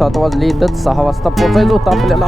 सात वाजले इथं सहा वाजता पोचायचं होतं आपल्याला.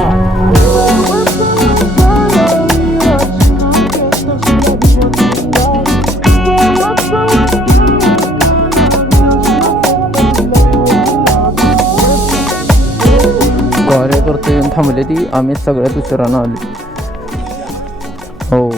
कार्यकर्ते येऊन थांबले ती. आम्ही सगळ्यात उशिरानं आलो. हो.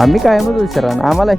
आम्ही कायमच उशिरानं. आम्हाला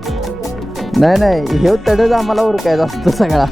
नाही नाही. हे तडच आम्हाला उरकायचं असतं सगळा.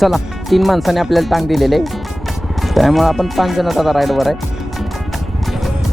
चला. तीन माणसाने आपल्याला टांग दिलेले आहे. त्यामुळे आपण पाच जण आता राईडवर आहे.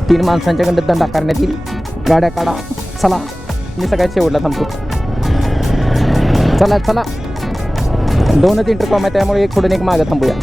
तीन माणसांच्याकडं दंड करण्यात येईल. गाड्या काढा. चला. मी सगळ्यात शेवटला थांबतो. चला चला. दोनच इंटरकॉम आहे त्यामुळे एक पुढे एक मागं थांबूया.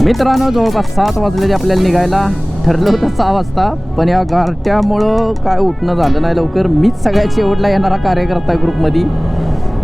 मित्रांनो जवळपास सात वाजले आपल्याला निघायला. ठरलं होतं सहा वाजता पण या गारट्यामुळं काय उठणं झालं नाही. लवकर मीच सगळ्यात शेवटला येणारा कार्यकर्ता आहे ग्रुपमध्ये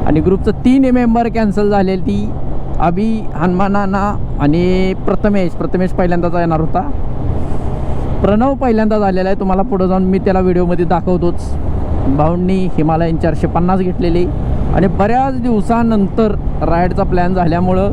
आणि ग्रुपचं तीन मेंबर कॅन्सल झालेली ती अभि हनुमानाना आणि प्रथमेश. प्रथमेश पहिल्यांदाच येणार होता. प्रणव पहिल्यांदा झालेला आहे. तुम्हाला पुढं जाऊन मी त्याला व्हिडिओमध्ये दाखवतोच. भाऊंनी हिमालयन चारशे पन्नास घेतलेली. आणि बऱ्याच दिवसानंतर राईडचा प्लॅन झाल्यामुळं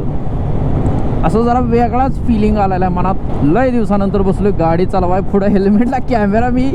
असं जरा वेगळाच फिलिंग आलेला आहे मनात. लय दिवसानंतर बसलो गाडी चालवाय पुढं हेल्मेटला कॅमेरा मी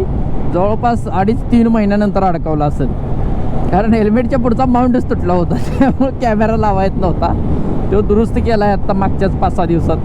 जवळपास अडीच तीन महिन्यानंतर अडकवला असेल. कारण हेल्मेटच्या पुढचा माउंटच तुटला होता त्यामुळे कॅमेरा लावायचा नव्हता. तो दुरुस्त केला आहे आत्ता मागच्याच पाच सहा दिवसात.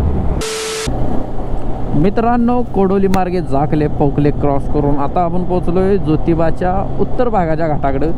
मित्रांनो कोडोली मार्गे झाकले पोकले क्रॉस करून आता आपण पोहोचलोय ज्योतिबाच्या उत्तर भागाच्या घाटाकडं.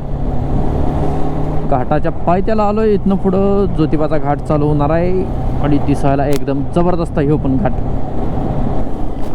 घाटाच्या पायथ्याला आलो आहे इथनं पुढं ज्योतिबाचा घाट चालू होणार आहे. आणि दिसायला एकदम जबरदस्त आहे हो पण घाट.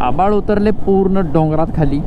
आबाळ उतरले पूर्ण डोंगरात खाली.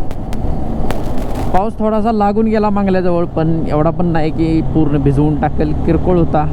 पाऊस थोडासा लागून गेला मांगल्याजवळ पण एवढा पण नाही की पूर्ण भिजवून टाकेल. किरकोळ होता.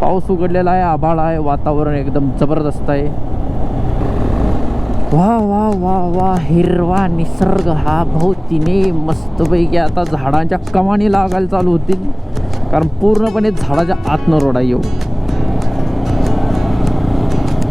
पाऊस उघडलेला आहे आभाळ आहे वातावरण एकदम जबरदस्त आहे. वा वा वा वा हिरवा निसर्ग हा भोवतीने मस्तपैकी आता झाडांच्या कमानी लागायला चालू होतील. कारण पूर्णपणे झाडाच्या आतनं रोडा येऊ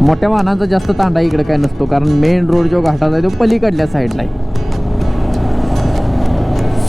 मोठ्या वाहनांचा जास्त तांडा इकडे काय नसतो कारण मेन रोड जो घाटाचा आहे तो पलीकडल्या साईडला आहे.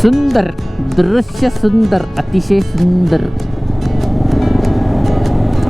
सुंदर दृश्य सुंदर अतिशय सुंदर.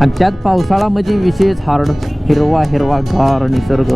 आणि त्यात पावसाळा म्हणजे विशेष हार्ड हिरवा हिरवा गार निसर्ग.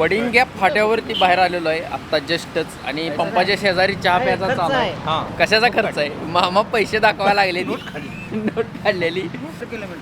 वडिंग गॅप फाट्यावरती बाहेर आलेलो आहे. आत्ता जस्टच. आणि पंपाच्या शेजारी चहा प्यायचा चालू आहे. कशाचा खर्च आहे? मामा पैसे दाखवायला लागले नोट काढलेली.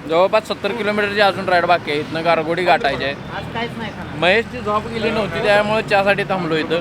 जवळपास सत्तर किलोमीटरची अजून राईड बाकी आहे. इथनं गारगोडी गाठायची आहे. महेशची झोप गेली नव्हती त्यामुळे चहासाठी थांबलो इथं.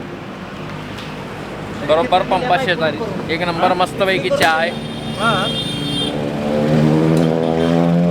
बरोबर पंपा शेजारी. एक नंबर मस्तपैकी चहा आहे.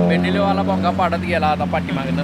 पेंडिलेवाला बोंगा पाडत गेला आता पाठीमागनं.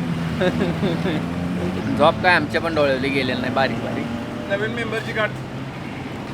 झोप काय आमच्या पण डोळवली गेलेलं नाही बारीक बारीक. नवीन मेंबरची गाठ.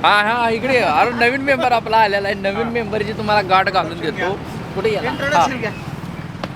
हा हा इकडे ये. अरे नवीन मेंबर आपला आलेला आहे. नवीन मेंबरची तुम्हाला गाठ घालून देतो. कुठे गेला? हा.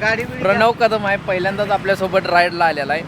गाडी प्रणव कदम आहे. पहिल्यांदाच आपल्यासोबत राईडला आलेला आहे.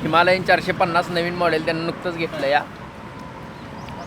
हिमालयन चारशे पन्नास नवीन मॉडेल त्यानं नुकतंच घेतलं या.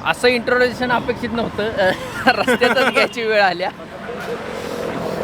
असं इंट्रोडक्शन अपेक्षित नव्हतं. रस्त्यातच घ्यायची वेळ आल्या.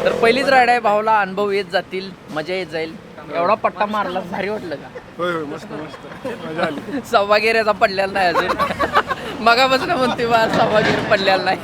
तर पहिलीच राईड आहे. भाऊला अनुभव येत जातील. मजा येत जाईल. एवढा पट्टा मारला भारी वाटलं का? होय होय मस्त मस्त. मजा आली. सव्वा गेऱ्याचा पडलेला नाही अजून. मगापासून म्हणते बा सव्वा गेर पडलेला नाही.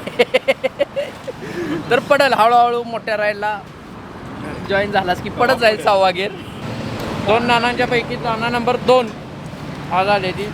तर पडल हळूहळू मोठ्या राईडला जॉईन झालास की पडत जाईल सव्वा गेर दोन नानांच्या पैकी नाना नंबर दोन. आज आले ती.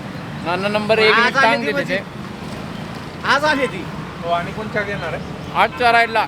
नाना नंबर एक आज आली टांग ती दिले ते. आज आली ती. हो आणि कोण चहा घेणार आहे? आजच्या राईडला.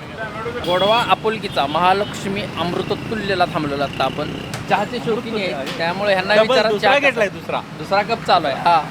गोडवा आपुलकीचा महालक्ष्मी अमृत तुल्यला थांबलेला आता आपण. चहाचे शौकीन आहे त्यामुळे ह्यांना विचारा चहा घेतलाय दुसरा. दुसरा कप चालू आहे. हा.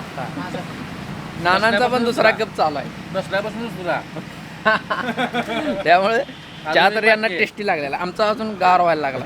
नानांचा पण दुसरा कप चालू आहे. बसल्यापासून दुसरा. त्यामुळे चहा तर यांना टेस्टी लागलेला. आमचा अजून गार व्हायला लागला.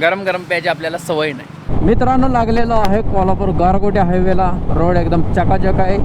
गरम गरम प्यायची आपल्याला सवय नाही. मित्रांनो लागलेलो आहे कोल्हापूर गारगोटे हायवेला. रोड एकदम चकाचक आहे.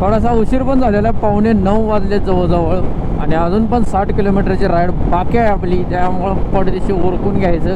थोडासा उशीर पण झालेला आहे. पावणे नऊ वाजले जवळजवळ. आणि अजून पण साठ किलोमीटरची राईड बाकी आहे आपली त्यामुळं पडदेशी ओरखून घ्यायचं.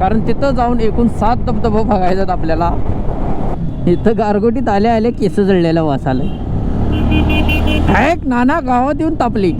कारण तिथं जाऊन एकूण सात धबधबं बघायचं आपल्याला. इथं गारगोटीत आले आले केस जळलेलं वासाला. एक नाना गावात येऊन तापली.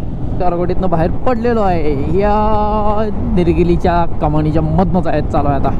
गारगोटीतनं बाहेर पडलेलो आहे. या निर्गिलीच्या कमानीच्या मधनच आहेत चालू आहे आता.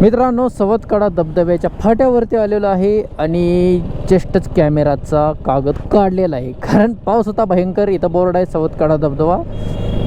मित्रांनो सवतकडा धबधब्याच्या फाट्यावरती आलेलो आहे आणि जस्टच कॅमेराचा कागद काढलेला आहे. कारण पाऊस होता भयंकर इथं बोर्ड आहे सवतकडा धबधबा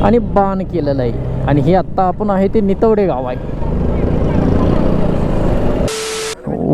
आणि बाण केलेला आहे. आणि हे आत्ता आपण आहे ते नितवडे गाव आहे.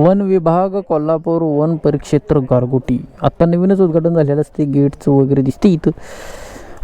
वन विभाग कोल्हापूर वन परिक्षेत्र गारगोटी आत्ता नवीनच उद्घाटन झालेलं असते गेटचं वगैरे दिसते इथं.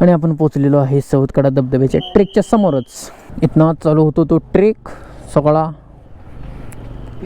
आणि आपण पोचलेलो आहे सवतकडा धबधब्याच्या ट्रेकच्या समोरच. इथनं चालू होतो तो ट्रेक. सगळा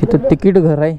इथं तिकीट घर आहे.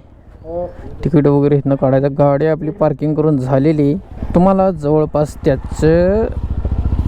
तिकीट वगैरे इथनं काढायचं. गाडी आपली पार्किंग करून झालेली. तुम्हाला जवळपास त्याचं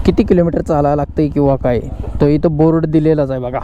किती किलोमीटर चालायला लागतं किंवा काय? तो इथं बोर्ड दिलेलाच आहे बघा.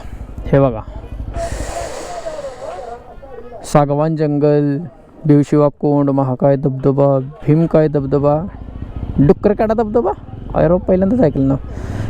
हे बघा. सागवान जंगल देवशिवा कोंड महाकाय धबधबा भीमकाय धबधबा डुक्करकाडा धबधबा? अरे पहिल्यांदाच ऐकलं ना.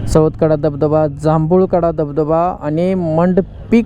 सवतकडा धबधबा जांभूळकडा धबधबा आणि मंडपीक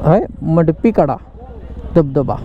आहे मंडपीकडा. धबधबा.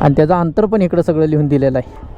आणि त्याचं अंतर पण इकडं सगळं लिहून दिलेलं आहे.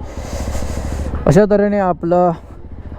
अशा तऱ्हेने आपलं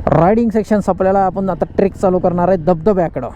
रायडिंग सेक्शन्स आपल्याला आपण आता ट्रेक चालू करणार आहे धबधब्याकडं.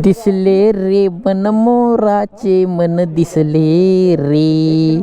दिसले रे मन मोराचे मन दिसले रे.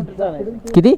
किती?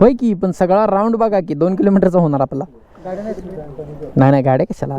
होय की पण सगळा राऊंड बघा की दोन किलोमीटरचा होणार आपला. नाही नाही गाड्या कशाला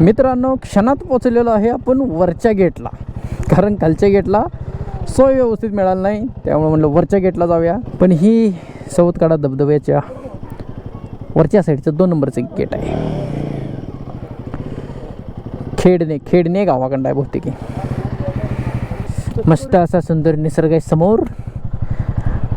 मित्रांनो क्षणात पोचलेलो आहे आपण वरच्या गेटला कारण खालच्या गेटला सोय व्यवस्थित मिळाली नाही. त्यामुळे म्हटलं वरच्या गेटला जाऊया. पण ही सौतकडा धबधब्याच्या वरच्या साईडचं दोन नंबरचं गेट आहे. खेडणे खेडणे गावाकडं आहे बहुतेक. मस्त असा सुंदर निसर्ग आहे समोर.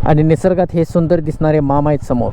आणि निसर्गात हे सुंदर दिसणारे मामा आहेत समोर.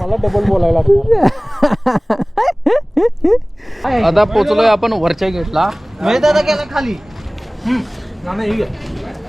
मला डबल बोलायला आता पोचलोय आपण वरच्या गेटला. गेला खाली नाही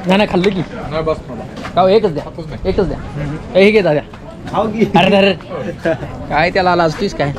नाही खाल्लं की? नाही बस मला का एकच द्या. एकच द्या. हे घे दादा. अरे अरे काय त्याला लाजतीस काय?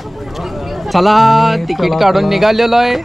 चला तिकीट काढून निघालेलो आहे.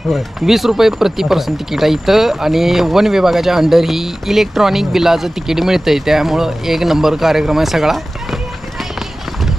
वीस रुपये प्रति पर्सन तिकीट आहे इथं. आणि वन विभागाच्या अंडर ही इलेक्ट्रॉनिक बिलाचं तिकीट मिळतंय. त्यामुळं एक नंबर कार्यक्रम आहे सगळा.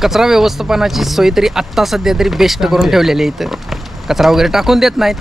कचरा व्यवस्थापनाची सोय तरी आत्ता सध्या तरी बेस्ट करून ठेवलेली आहे इथं. कचरा वगैरे टाकून देत नाहीत.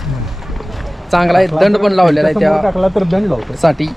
चांगला आहे. दंड पण लावलेला आहे त्या साठी.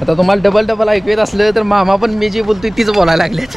आता तुम्हाला डबल डबल ऐकू येत असलं तर मामा पण मी जे बोलतोय तीच बोलायला लागल्यात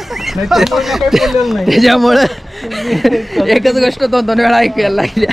त्याच्यामुळं एकच गोष्ट दोन दोन वेळा ऐकायला लागल्या.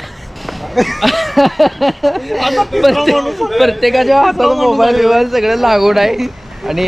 प्रत्येक प्रत्येकाच्या हातात मोबाईल बिबाईल सगळं लागून आहे. आणि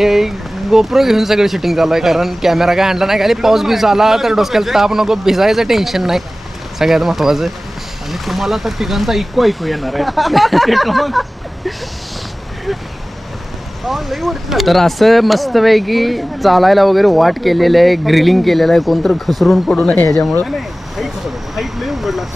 गोप्रो घेऊन सगळं शूटिंग चालू आहे कारण कॅमेरा काय आणला नाही खाली पाऊस बिस आला तर डोसक्याला ताप नको भिजायचं टेन्शन नाही. सगळ्यात महत्वाचं. आणि तुम्हाला तर तिघांचा इको ऐकू येणार आहे. तर असं मस्तपैकी चालायला वगैरे वाट केलेलं आहे ग्रिलिंग केलेलं आहे कोणतर घसरून पडू नये ह्याच्यामुळं.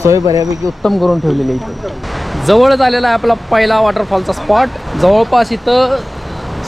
सोय बऱ्यापैकी उत्तम करून ठेवलेली आहे इथं. आलेला आहे आपला पहिला वॉटरफॉलचा स्पॉट जवळपास इथं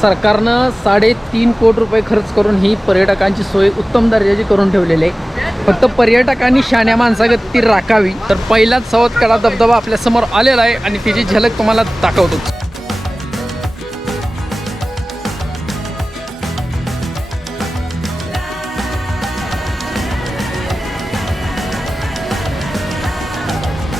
सरकारनं साडेतीन कोटी रुपये खर्च करून ही पर्यटकांची सोय उत्तम दर्जाची करून ठेवलेली आहे. फक्त पर्यटकांनी शाण्या माणसागत ती राखावी. तर पहिलाच सवतकडा धबधबा आपल्यासमोर आलेला आहे आणि तिची झलक तुम्हाला दाखवतो.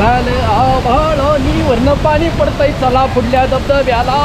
झालं आभाळानी वरनं पाणी पडतंय. चला पुढल्या धबधब्याला.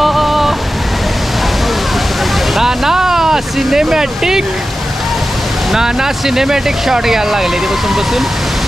Nana cinematic Nana cinematic shot घ्यायला लागले ते बसून बसून.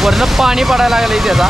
वरनं पाणी पडायला लागले त्याचा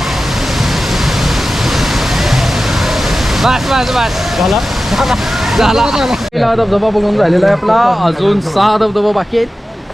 बस बस बस. झाला. झाला. धबधबा बघून झालेला आहे आपला. अजून सहा धबधबा बाकी आहेत.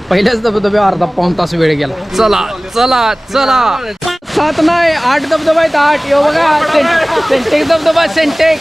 पहिल्याच धबधबे अर्धा पाऊन तास वेळ गेला. चला चला चला. सात नाही आठ धबधबा आहेत आठ. यो बघा सेंटेक सेंटेक्स धबधबा सेंटेक.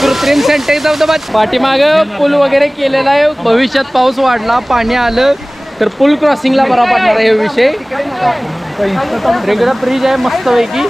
कृत्रिम सेंटेक्स धबधबा. पाठीमाग पूल वगैरे केलेला आहे. भविष्यात पाऊस वाढला पाणी आलं तर पूल क्रॉसिंगला बरा पडणार आहे हे विषय. रेगडा ब्रिज आहे मस्तपैकी.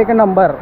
एक नंबर.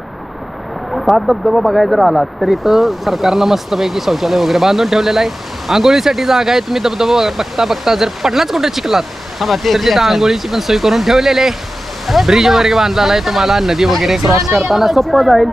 सात धबधबा बघायला जर आलात तर इथं सरकारनं मस्तपैकी शौचालय वगैरे बांधून ठेवलेलं आहे. आंघोळीसाठी जागा आहे तुम्ही धबधबा बघता बघता जर पडलाच कुठं चिखलात तर तिथं आंघोळीची पण सोय करून ठेवलेली आहे. ब्रिज वगैरे बांधलेला आहे तुम्हाला नदी वगैरे क्रॉस करताना सोपं जाईल.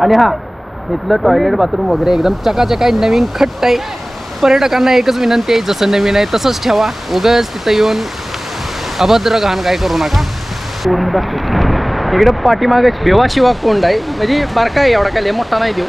आणि हा इथलं टॉयलेट बाथरूम वगैरे एकदम चकाचक आहे नवीन खट्ट आहे. पर्यटकांना एकच विनंती आहे जसं नवीन आहे तसंच ठेवा. उगच तिथं येऊन अभद्र घाण काय करू नका. इकडं पाठीमागे भेवा शिवा कोंड आहे. म्हणजे बारका आहे एवढा काय लय मोठा नाही देऊ.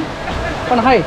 पण आहे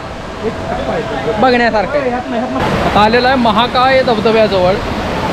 बघण्यासारखं आहे. आता आलेला आहे महाकाय धबधब्याजवळ.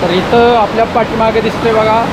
तर इथं आपल्या पाठीमागे दिसतोय बघा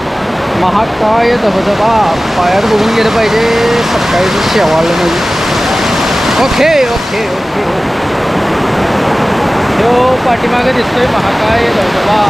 महाकाय धबधबा. पायात बघून गेलं पाहिजे सकाळी शेवाळलं म्हणजे ओके ओके ओके हो पाठीमागे दिसतोय महाकाय धबधबा.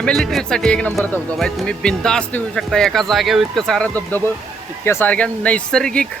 फॅमिली ट्रिपसाठी एक नंबर धबधबा आहे तुम्ही बिंदास्त येऊ शकता. एका जागेवर इतकं सारं धबधबं इतक्या सारख्या नैसर्गिक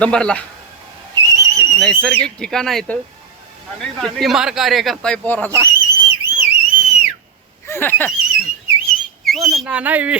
दंबरला. नैसर्गिक ठिकाण आहे इथं. किती मार कार्य करताय पोराचा. कोण? नाना मी.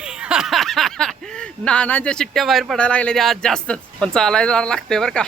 नानांच्या शिट्ट्या बाहेर पडायला लागले आज जास्तच. पण चालायला जरा लागतंय बरं का.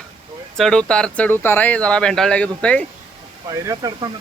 चढ उतार चढ उतार आहे. जरा भेंडाळ लागत होतंय पायऱ्या चढताना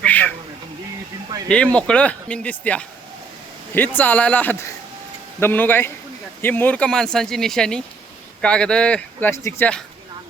ही मोकळं मिन दिसत्या ही चालायला दमणूक आहे. ही मूर्ख माणसांची निशाणी. कागद प्लास्टिकच्या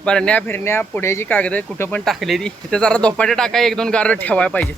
भरण्या फिरण्या पुढ्याची कागद कुठं पण टाकलेली. तिथे जरा धोपाटे टाकाय एक दोन गारं ठेवायला पाहिजे.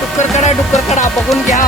डुक्कर कडा डुक्कर कडा बघून घ्या.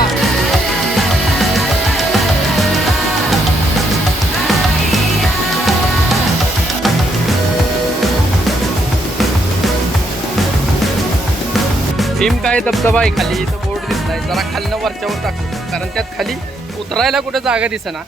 भीम काय धबधबा आहे खाली? इथं बोर्ड दिसलाय जरा खालनं वरच्यावर टाकतो कारण त्यात खाली उतरायला कुठं जागा दिसेना.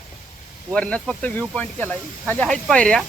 वरनंच फक्त व्ह्यू पॉईंट केला आहे खाली आहेत पायऱ्या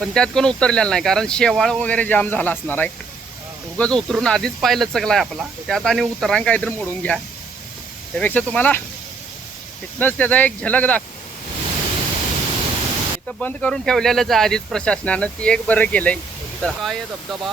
पण त्यात कोण उतरलेला नाही. कारण शेवाळ वगैरे जाम झाला असणार आहे. उगच उतरून आधीच पाय लचकलाय आपला. त्यात आणि उतरान काहीतरी मोडून घ्या. त्यापेक्षा तुम्हाला इथनंच त्याचा एक झलक दाख इथं बंद करून ठेवलेलंच आहे आधीच प्रशासनानं. ती एक बरं केलंय. तर काय धबधबा.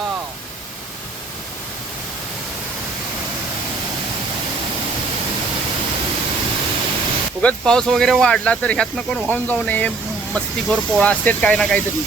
उगाच पाऊस वगैरे वाढला तर ह्यातनं कोण वाहून जाऊ नये. मस्तीखोर पोळा असतेच काय ना काहीतरी.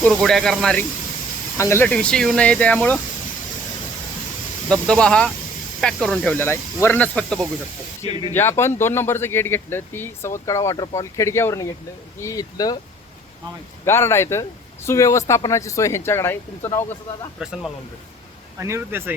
कुरघोड्या करणारी. अंगलट विषय येऊ नये त्यामुळं. धबधबा हा पॅक करून ठेवलेला आहे. वरनच फक्त बघू शकतो. जे आपण दोन नंबरचं गेट घेतलं ती सवतकडा वॉटरफॉल खेडग्यावरनं घेतलं की इथलं गार्ड आहे इथं. सुव्यवस्थापनाची सोय ह्यांच्याकडे आहे. तुमचं नाव कसं दादा? प्रशांत मालवणकर अनिरुद्ध देसाई.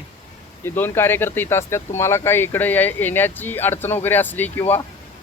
हे दोन कार्यकर्ते इथं असतात. तुम्हाला काय इकडे येण्याची अडचण वगैरे असली किंवा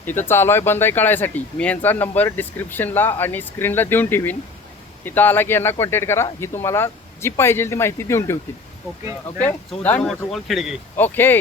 इथं चालू आहे बंद आहे कळायसाठी. मी यांचा नंबर डिस्क्रिप्शनला आणि स्क्रीनला देऊन ठेवीन. इथं आला की यांना कॉन्टॅक्ट करा. ही तुम्हाला जी पाहिजे ती माहिती देऊन ठेवतील. Okay? Okay. Waterfall Khedge okay.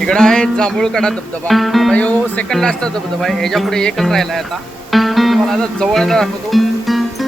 इकडं आहे जांभूळकडा धबधबा. आता यो सेकंड लास्टचा धबधबा आहे. ह्याच्या पुढे एकच राहिला आहे आता. तुम्हाला आता जवळ दाखवतो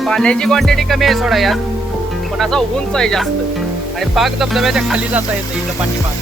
पाण्याची क्वांटिटी कमी आहे सोडा यात पण असा उंच आहे जास्त. आणि पाक धबधब्याच्या खाली जाता येतं इथं पाठीमाग.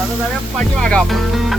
तर जाऊया पाठीमागं आपण.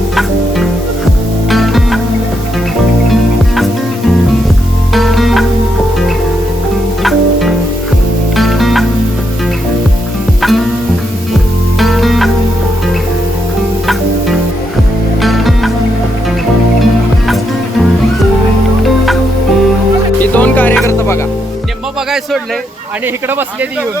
सोडले आणि इकडे बसले ती येऊन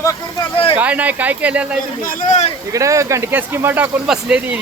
काय नाही काय केलेलं नाही तुम्ही. इकडे गंडक्या स्कीमा टाकून बसले ती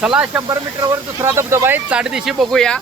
चला शंभर मीटरवर दुसरा धबधबा आहे. चार दिवशी बघूया.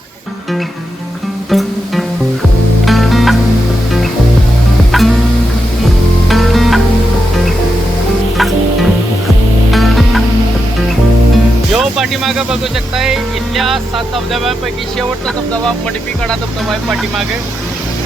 यो पाठीमागं बघू शकताय. इथल्या सात धबधब्यापैकी शेवटचा धबधबा मडपीकडा धबधबा आहे पाठीमागे.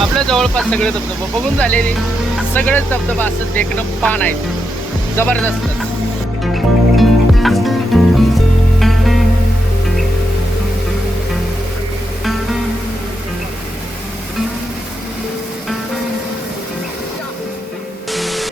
आपल्या जवळपास सगळे धबधबा बघून झालेले सगळेच धबधबा असं देखणं पान आहेत. जबरदस्त.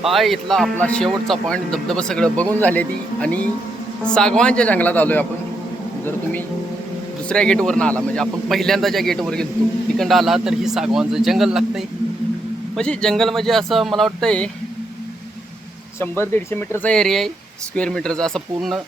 हा इथला आपला शेवटचा पॉईंट धबधबा सगळं बघून झाले ती आणि सागवानच्या जंगलात आलोय आपण. जर तुम्ही दुसऱ्या गेटवरनं आला. म्हणजे आपण पहिल्यांदा ज्या गेटवर गेलो तिकडं आला तर ही सागवानचं जंगल लागतंय. म्हणजे जंगल म्हणजे असं मला वाटतंय शंभर दीडशे मीटरचा एरिया आहे स्क्वेअर मीटरचा असं पूर्ण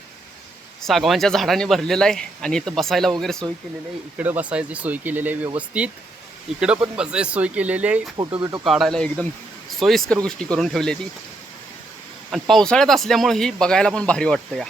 सागवानच्या झाडाने भरलेला आहे. आणि इथं बसायला वगैरे सोय केलेली आहे. इकडं बसायची सोय केलेली आहे व्यवस्थित. इकडं पण बसायची सोय केलेली आहे. फोटो बिटो काढायला एकदम सोयीस्कर गोष्टी करून ठेवलेली. ती आणि पावसाळ्यात असल्यामुळे ही बघायला पण भारी वाटतं या.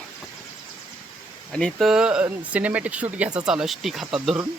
आणि इथं सिनेमॅटिक शूट घ्यायचं चालू आहे स्टिक हातात धरून.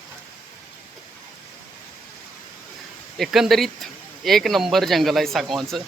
एकंदरीत एक नंबर जंगल आहे सागवांचं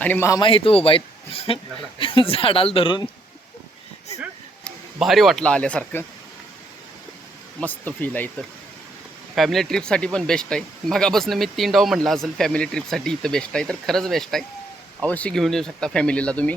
आणि मामा इथं उभा आहेत. झाडाला धरून. भारी वाटलं आल्यासारखं. मस्त फील आहे इथं. फॅमिली ट्रिपसाठी पण बेस्ट आहे. मगापासून मी तीन डाव म्हटलं असेल फॅमिली ट्रिपसाठी इथं बेस्ट आहे. तर खरंच बेस्ट आहे. अवश्य घेऊन येऊ शकता फॅमिलीला तुम्ही.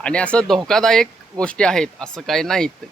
आणि असं धोकादायक गोष्टी आहेत असं काही नाहीत.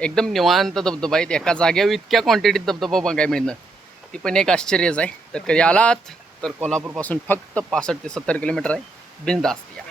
एकदम निवांत धबधबा आहेत एका जागेवर इतक्या क्वांटिटीत धबधबा बघाय मिळणं ती पण एक आश्चर्यच आहे. तर कधी आलात तर कोल्हापूरपासून फक्त पासष्ट ते सत्तर किलोमीटर आहे. बिंदास्त या.